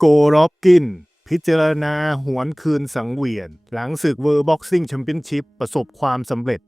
โกรอบกิน พิจารณาหวนคืนสังเวียน หลังศึกเวอร์บ็อกซิ่งแชมเปี้ยนชิพประสบความสำเร็จ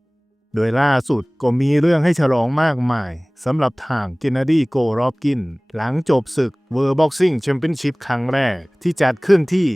โดยล่าสุดก็มีเรื่องให้ฉลองมากมายสำหรับทางเกนนาดีโกรอบกิน หลังจบศึกเวอร์บ็อกซิ่งแชมเปี้ยนชิพครั้งแรกที่จัดขึ้นที่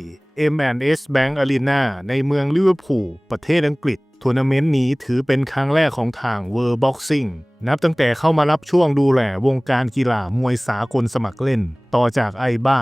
M&S Bank Arena ในเมืองลิเวอร์พูลประเทศอังกฤษทัวร์นาเมนต์นี้ถือเป็นครั้งแรกของทาง World Boxing นับตั้งแต่เข้ามารับช่วงดูแลวงการกีฬามวยสากลสมัครเล่น ต่อจากไอบ้า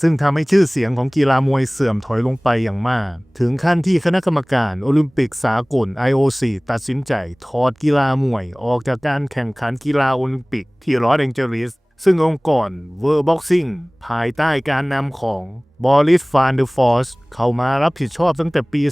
ซึ่งทำให้ชื่อเสียงของกีฬามวยเสื่อมถอยลงไปอย่างมาก ถึงขั้นที่คณะกรรมการโอลิมปิกสากล IOC ตัดสินใจถอดกีฬามวยออกจากการแข่งขันกีฬาโอลิมปิกที่ลอสแองเจลิสซึ่งองค์กร World Boxing ภายใต้การนำของบอริสฟานเดอร์ฟอสเข้ามารับผิดชอบตั้งแต่ปี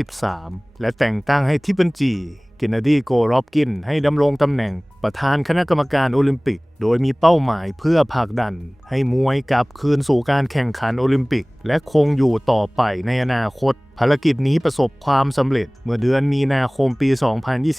2023 และแต่งตั้งให้ทิปเปิลจี เกนนาดีโกรอบกินให้ดำรงตำแหน่งประธานคณะกรรมการโอลิมปิก โดยมีเป้าหมายเพื่อผลักดัน ให้มวยกลับคืนสู่การแข่งขันโอลิมปิก และคงอยู่ต่อไปในอนาคต ภารกิจนี้ประสบความสำเร็จเมื่อเดือนมีนาคมปี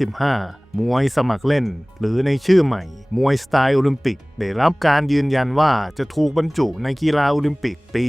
2025 มวยสมัครเล่น หรือในชื่อใหม่ มวยสไตล์โอลิมปิก ได้รับการยืนยันว่าจะถูกบรรจุในกีฬาโอลิมปิกปี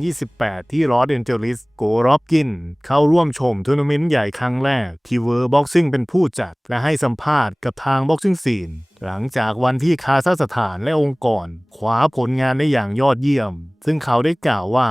2028 ที่ลอสแอนเจลิสโกรอบกิน เข้าร่วมชมทัวร์นาเมนต์ใหญ่ครั้งแรกที่เวอร์บ็อกซิ่งเป็นผู้จัดและให้สัมภาษณ์กับทางบ็อกซิ่งซีน หลังจากวันที่คาซัคสถานและองค์กรคว้าผลงานได้อย่างยอดเยี่ยม ซึ่งเขาได้กล่าวว่า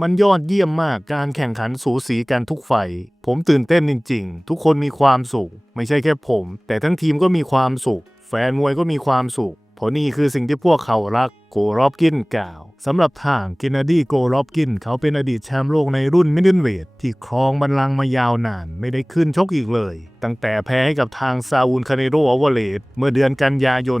มันยอดเยี่ยมมากการแข่งขันสูสีกันทุกไฟท์ผมตื่นเต้นจริง ๆ ทุกคนมีความสุข ไม่ใช่แค่ผม แต่ทั้งทีมก็มีความสุข แฟนมวยก็มีความสุข เพราะนี่คือสิ่งที่พวกเขารักโกรอบกินกล่าวสำหรับทางกินนาดีโกรอบกิน เขาเป็นอดีตแชมป์โลกในรุ่นมิดเดิลเวทที่ครองบัลลังก์มายาวนานไม่ได้ขึ้นชกอีกเลย ตั้งแต่แพ้ให้กับทางซาอูลคาเนโรอเวเลตเมื่อเดือนกันยายน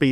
ปี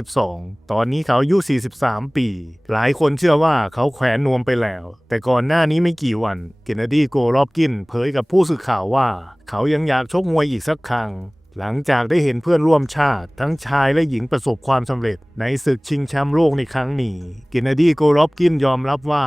2022 ตอนนี้เขาอายุ 43 ปี หลายคนเชื่อว่าเขาแขวนนวมไปแล้ว แต่ก่อนหน้านี้ไม่กี่วันกินนาดีโกรอบกิน เผยกับผู้สื่อข่าวว่า เขายังอยากชกมวยอีกสักครั้ง หลังจากได้เห็นเพื่อนร่วมชาติ ทั้งชายและหญิงประสบความสำเร็จ ในศึกชิงแชมป์โลกในครั้งนี้ กินนาดีโกรอบกินยอมรับว่า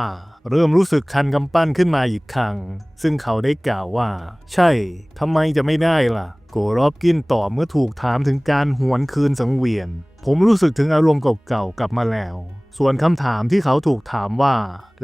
เริ่มรู้สึกคันกำปั้นขึ้นมาอีกครั้ง ซึ่งเขาได้กล่าวว่า ใช่ทำไมจะไม่ได้ล่ะ โกรอบกินตอบเมื่อถูกถามถึงการหวนคืนสังเวียน ผมรู้สึกถึงอารมณ์เก่าๆกลับมาแล้ว ส่วนคำถามที่เขาถูกถามว่า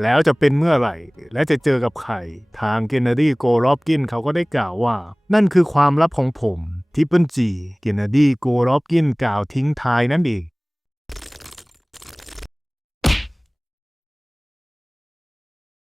แล้วจะเป็นเมื่อไหร่ และจะเจอกับใคร ทางเกนนาดีโกรอบกินเขาก็ได้กล่าวว่า นั่นคือความลับของผม ทิปเปิลจีเกนนาดีโกรอบกินกล่าวทิ้งท้ายนั่นเอง